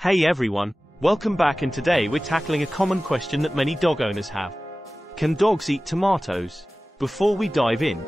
Hey everyone, welcome back and today we're tackling a common question that many dog owners have. Can dogs eat tomatoes? Before we dive in,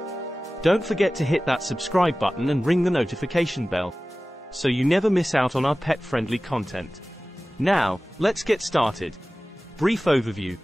don't forget to hit that subscribe button and ring the notification bell, so you never miss out on our pet-friendly content. Now, let's get started. Brief overview.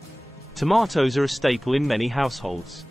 Tomatoes are a staple in many households.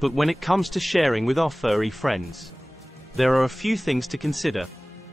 But when it comes to sharing with our furry friends, there are a few things to consider.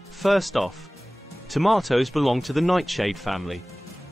First off, tomatoes belong to the nightshade family,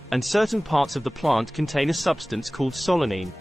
and certain parts of the plant contain a substance called solanine,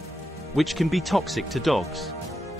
which can be toxic to dogs.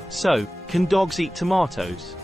So, can dogs eat tomatoes?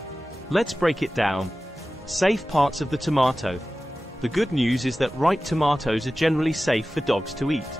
Let's break it down. Safe parts of the tomato. The good news is that ripe tomatoes are generally safe for dogs to eat.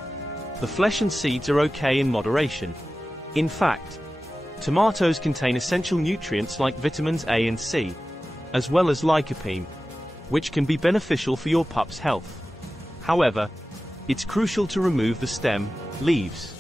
The flesh and seeds are okay in moderation. In fact, tomatoes contain essential nutrients like vitamins A and C, as well as lycopene, which can be beneficial for your pup's health. However, it's crucial to remove the stem, leaves,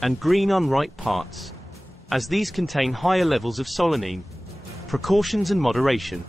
and green unripe parts, as these contain higher levels of solanine. Precautions and moderation.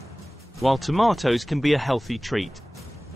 While tomatoes can be a healthy treat,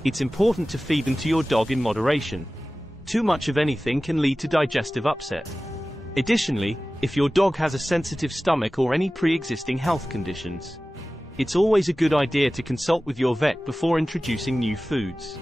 it's important to feed them to your dog in moderation. Too much of anything can lead to digestive upset. Additionally, if your dog has a sensitive stomach or any pre-existing health conditions, it's always a good idea to consult with your vet before introducing new foods.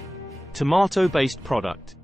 Tomato-based product.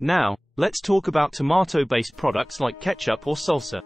Now, let's talk about tomato-based products like ketchup or salsa.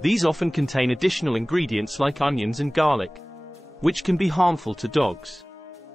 These often contain additional ingredients like onions and garlic, which can be harmful to dogs.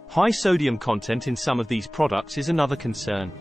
High sodium content in some of these products is another concern.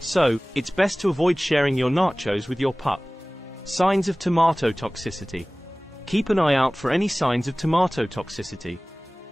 So, it's best to avoid sharing your nachos with your pup. Signs of tomato toxicity. Keep an eye out for any signs of tomato toxicity,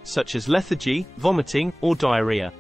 such as lethargy, vomiting, or diarrhea.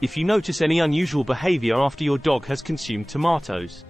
If you notice any unusual behavior after your dog has consumed tomatoes,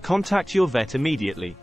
contact your vet immediately.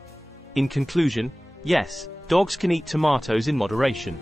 In conclusion, yes, dogs can eat tomatoes in moderation.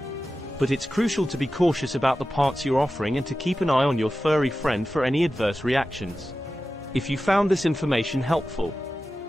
But it's crucial to be cautious about the parts you're offering and to keep an eye on your furry friend for any adverse reactions. If you found this information helpful,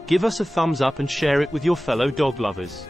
give us a thumbs up and share it with your fellow dog lovers.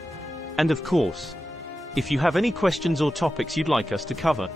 And of course, if you have any questions or topics you'd like us to cover,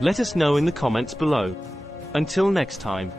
let us know in the comments below. Until next time,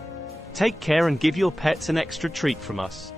take care and give your pets an extra treat from us.